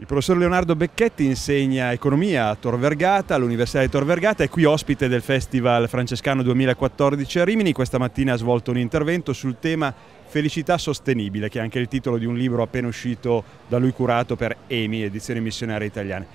Il professor Leonardo Becchetti insegna economia a Tor Vergata, all'Università di Tor Vergata, è qui ospite del Festival Francescano 2014 a Rimini. Questa mattina ha svolto un intervento sul tema Felicità sostenibile, che è anche il titolo di un libro appena uscito da lui curato per EMI, Edizioni Missionarie Italiane.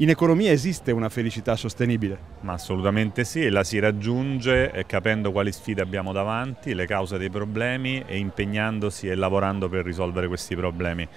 In economia esiste una felicità sostenibile? Ma assolutamente sì, e la si raggiunge eh, capendo quali sfide abbiamo davanti, le cause dei problemi e impegnandosi e lavorando per risolvere questi problemi.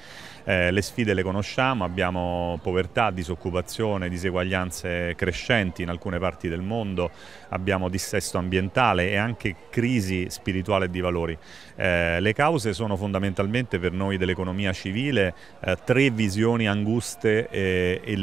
Eh, le sfide le conosciamo, abbiamo povertà, disoccupazione, diseguaglianze crescenti in alcune parti del mondo, abbiamo dissesto ambientale e anche crisi spirituale e di valori. Eh, le cause sono fondamentalmente per noi dell'economia civile eh, tre visioni anguste e, e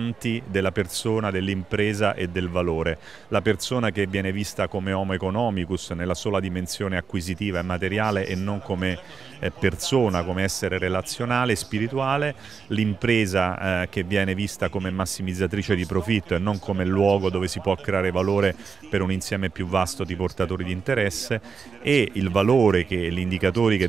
limitanti della persona, dell'impresa e del valore. La persona che viene vista come homo economicus nella sola dimensione acquisitiva e materiale e non come eh, persona, come essere relazionale spirituale, l'impresa eh, che viene vista come massimizzatrice di profitto e non come luogo dove si può creare valore per un insieme più vasto di portatori di interesse e il valore che gli indicatori che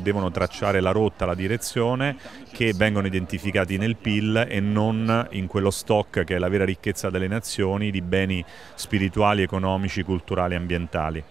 devono tracciare la rotta, la direzione che vengono identificati nel PIL e non in quello stock che è la vera ricchezza delle nazioni di beni spirituali, economici, culturali e ambientali.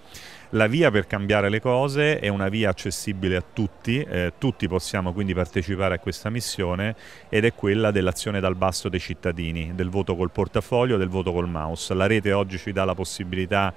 La via per cambiare le cose è una via accessibile a tutti, eh, tutti possiamo quindi partecipare a questa missione ed è quella dell'azione dal basso dei cittadini, del voto col portafoglio, del voto col mouse. La rete oggi ci dà la possibilità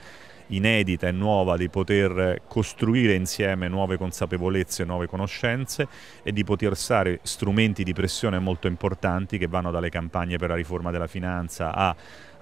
inedita e nuova di poter costruire insieme nuove consapevolezze, nuove conoscenze e di poter usare strumenti di pressione molto importanti che vanno dalle campagne per la riforma della finanza a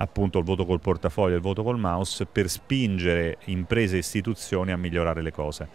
appunto il voto col portafoglio e il voto col mouse per spingere imprese e istituzioni a migliorare le cose.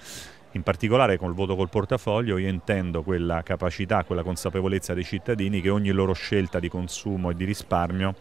In particolare con il voto col portafoglio io intendo quella capacità, quella consapevolezza dei cittadini che ogni loro scelta di consumo e di risparmio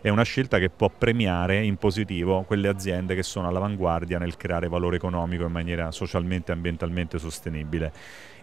è una scelta che può premiare in positivo quelle aziende che sono all'avanguardia nel creare valore economico in maniera socialmente e ambientalmente sostenibile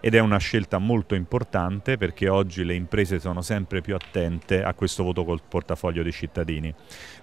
ed è una scelta molto importante perché oggi le imprese sono sempre più attente a questo voto col portafoglio dei cittadini.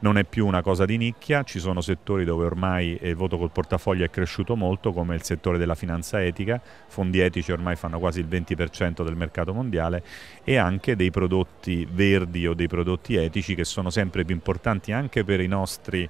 Non è più una cosa di nicchia, ci sono settori dove ormai il voto col portafoglio è cresciuto molto come il settore della finanza etica, fondi etici ormai fanno quasi il 20% del mercato mondiale e anche dei prodotti verdi o dei prodotti etici che sono sempre più importanti anche per i nostri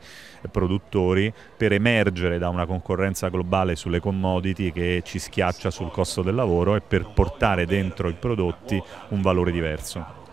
produttori per emergere da una concorrenza globale sulle commodity che ci schiaccia sul costo del lavoro e per portare dentro i prodotti un valore diverso.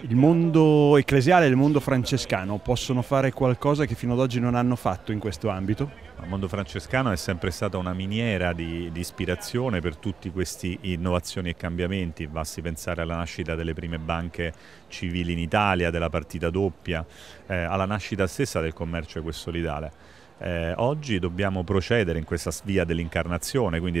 Il mondo ecclesiale e il mondo francescano possono fare qualcosa che fino ad oggi non hanno fatto in questo ambito? Il mondo francescano è sempre stata una miniera di, di, ispirazione per tutti questi innovazioni e cambiamenti, basti pensare alla nascita delle prime banche civili in Italia, della partita doppia, eh, alla nascita stessa del commercio equesolidale. Eh, oggi dobbiamo procedere in questa via dell'incarnazione, quindi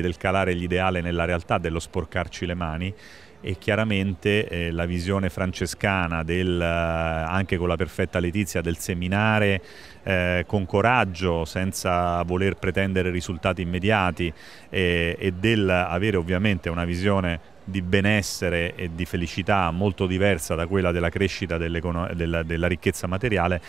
del calare l'ideale nella realtà, dello sporcarci le mani e chiaramente eh, la visione francescana del, eh, anche con la perfetta letizia del seminare eh, con coraggio senza voler pretendere risultati immediati e, e del avere ovviamente una visione di benessere e di felicità molto diversa da quella della crescita della, della, ricchezza materiale,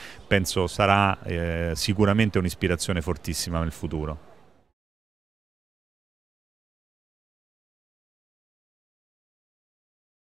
penso sarà eh, sicuramente un'ispirazione fortissima nel futuro.